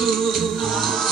be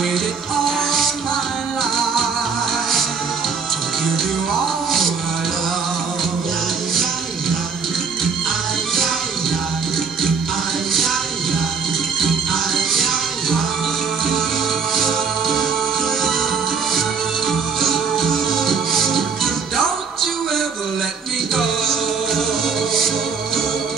I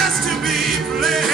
just to be played,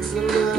it takes